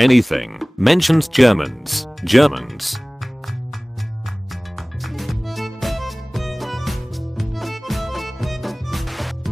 Anything mentions Germans. Germans.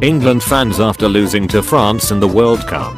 England fans after losing to France in the World Cup.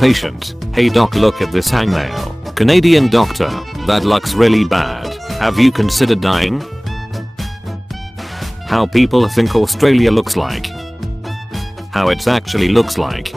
Patient. Hey doc look at this hangnail. Canadian doctor. That looks really bad. Have you considered dying? How people think Australia looks like. How it actually looks like.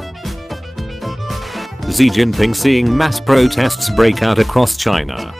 Xi Jinping seeing mass protests break out across China.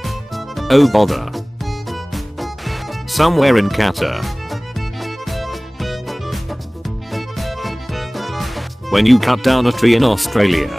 Oh bother. Somewhere in Qatar. When you cut down a tree in Australia,